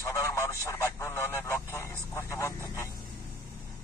সাধারণ মানুষের বাক্য উন্নয়নের লক্ষ্যে স্কুল জীবন থেকেই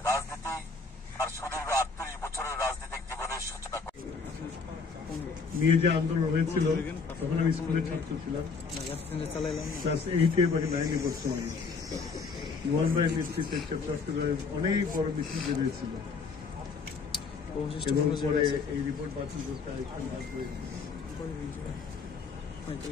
রাজনীতি আর সুদীর্ঘ আটত্রিশ বছরের রাজনৈতিক জীবনের সূচনা করেন নিয়ে যে আন্দোলন হয়েছিল, তখন আমি স্কুলের ছাত্র ছিলাম। অনেক বড় মিছিল বেরিয়েছিল এবং পরে এই রিপোর্ট বাতিল করতে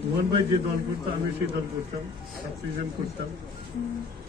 মোহন ভাই যে দল করতো আমি সেই দল করতাম ছাত্রীজন করতাম।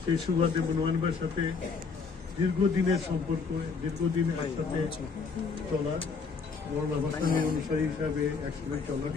সেই সুবাদে মোহন ভাইয়ের সাথে দীর্ঘদিনের সম্পর্ক দীর্ঘদিন একসাথে চলা বড় অনুসারী হিসাবে একসঙ্গে চলা।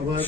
আবার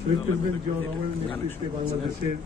শহীদ প্রেসিডেন্ট জিয়া রহমানের নেতৃত্বে বাংলাদেশের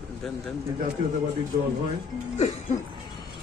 জাতীয়তাবাদী দল হয়।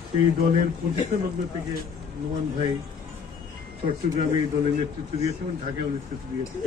সেই দলের প্রতিষ্ঠা লগ্ন থেকে নোমান ভাই চট্টগ্রামে এই দলের নেতৃত্ব দিয়েছে এবং ঢাকায় নেতৃত্ব দিয়েছে।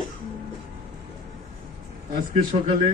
আজকে সকালে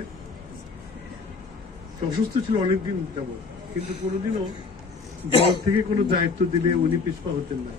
অসুস্থ ছিল অনেকদিন যাব কিন্তু কোনোদিনও দল থেকে কোনো দায়িত্ব দিলে উনি পিছপা হতেন না।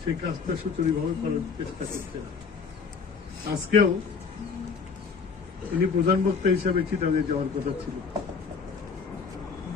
সেই কাজটা সুচরিভাবে করার চেষ্টা করতেন। আজকেও উনি প্রধান বক্তা হিসাবে চিটাঙে যাওয়ার কথা ছিল।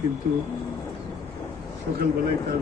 কিন্তু সকালবেলায় তার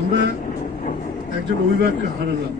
আমরা একজন অভিভাবককে হারালাম।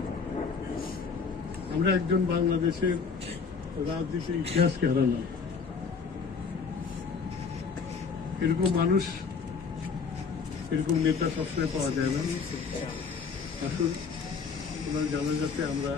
আমরা একজন বাংলাদেশের রাজনীতির ইতিহাসকে হারালাম। এরকম মানুষ, এরকম নেতা সবসময় পাওয়া যায় না। আসুন, ওনার জানা যাতে আমরা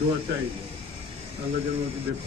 দোয়া চাই। আল্লাহ যেন বের ব্যস্ত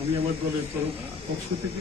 আমি আমার দলের পক্ষ থেকে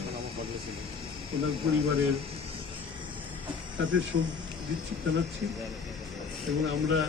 ওনার পরিবারের সাথে শোক দিচ্ছি জানাচ্ছি এবং আমরা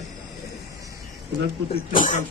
ওনার প্রতি চিরকাল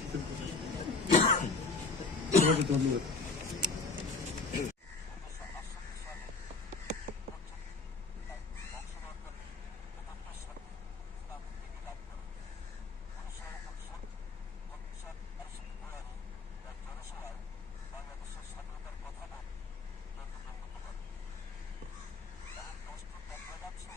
ধন্যবাদ জন্য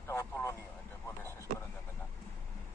এটা অতুলনীয় এটা বলে শেষ করা যাবে না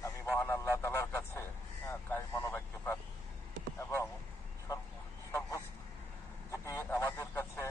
আমি মহান আল্লাহ তালার কাছে হ্যাঁ, কায় মনোবাক্য প্রার্থী এবং সর্ব- সর্বোচ্চ যেটি আমাদের কাছে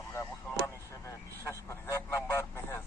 আমরা মুসলমান হিসেবে বিশ্বাস করি যে এক নাম্বার বেহেজ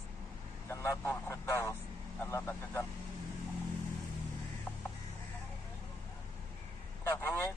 জান্নাতুল ফেরদাউস আল্লাহ তাকে জান এটা ভেঙে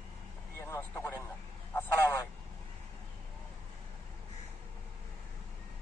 ইয়ে নষ্ট করেন না আসসালাম আলাইকুম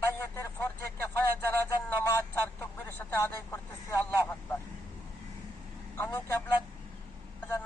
বাইয়েতের যে কেফায়া জানাজান নামাজ চার তকবীরের সাথে আদায় করতেছি আল্লাহ আকবার আমি কেবলা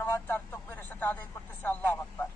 নামাজ চার তকবীরের সাথে আদায় করতেছি আল্লাহ আকবার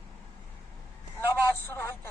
নামাজ শুরু হইতে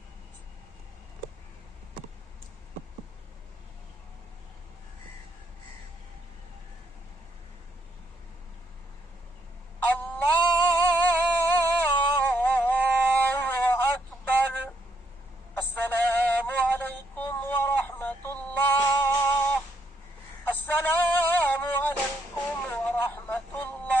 ورحمة الله